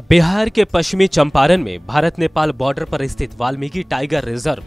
बिहार के पश्चिमी चंपारण में भारत नेपाल बॉर्डर पर स्थित वाल्मीकि टाइगर रिज़र्व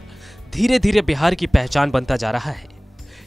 धीरे धीरे बिहार की पहचान बनता जा रहा है।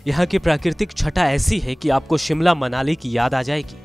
यहाँ की प्राकृतिक छटा ऐसी है कि आपको शिमला, मनाली की याद आ जाएगी।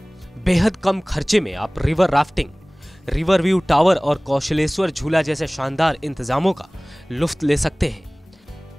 बेहद कम खर्चे में आप river rafting, river view tower और कौशलेश्वर झूला जैसे शानदार इंतजामों का लुफ्त ले सकते हैं।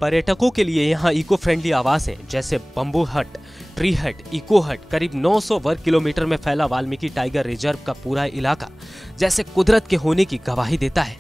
पर्यटकों के लिए यहाँ इको फ्रेंडली आवास हैं, जैसे बम्बू हट, ट्री हट, इको हट, करीब 900 वर्ग किलोमीटर में फैला वाल्मीकि टाइगर रिज़र्व का पूरा इलाका, जैसे कुदरत के होने की गवाही देता है।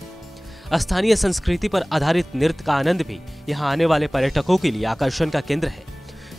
स्थानीय संस्कृति पर आधारित नृत्य का आनंद भी यहाँ आने वाले पर्यटकों के लिए आकर्षण का केंद्र है।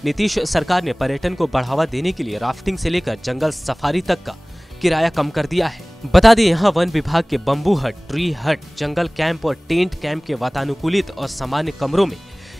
नीतीश सरकार ने पर्यटन को बढ़ावा देने के लिए राफ्टिंग से लेकर जंगल सफारी तक का किराया कम कर दिया है। बता दें, यहाँ वन विभाग के bamboo hut, tree hut, jungle camp और टेंट कैंप के वातानुकूलित और सामान्य कमरों में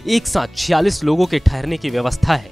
एक साथ छियालीस लोगों के ठहरने की व्यवस्था है।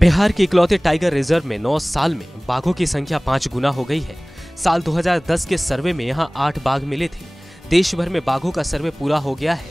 बिहार के इकलौते टाइगर रिज़र्व में 9 साल में बाघों की संख्या पाँच गुना हो गई है। साल 2010 के सर्वे में यहाँ आठ बाघ मिले थे। देश भर में बाघों का सर्वे पूरा हो गया है।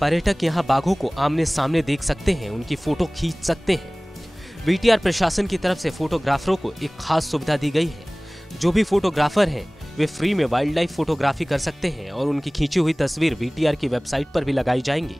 पर्यटक यहाँ बाघों को आमने सामने देख सकते हैं, उनकी फ़ोटो खींच सकते हैं। वीटीआर प्रशासन की तरफ़ से फोटोग्राफरों को एक खास सुविधा दी गई है। जो भी फोटोग्राफर हैं, वे फ्री में वाइल्ड लाइफ फोटोग्राफी कर सकते हैं और उनकी खींची हुई तस्वीर वीटीआर की वेबसाइट पर भी लगाई जाएँगी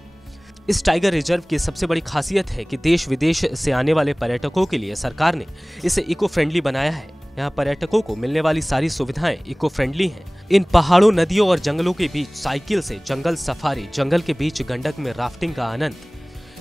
इस टाइगर रिज़र्व की सबसे बड़ी खासियत है कि देश विदेश से आने वाले पर्यटकों के लिए सरकार ने इसे इको फ्रेंडली बनाया है यहाँ पर्यटकों को मिलने वाली सारी सुविधाएँ इको फ्रेंडली हैं। इन पहाड़ों, नदियों और जंगलों के बीच साइकिल से जंगल सफारी जंगल के बीच गंडक में राफ्टिंग का आनंद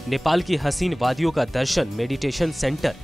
नेपाल की हसीन वादियों का दर्शन मेडिटेशन सेंटर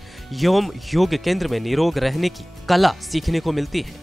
एवं योग केंद्र में निरोग रहने की कला सीखने को मिलती है।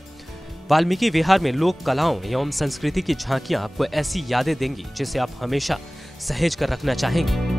वाल्मीकि विहार में लोक कलाओं एवं संस्कृति की झांकियाँ आपको ऐसी यादें देंगी जिसे आप हमेशा सहेज कर रखना चाहेंगे।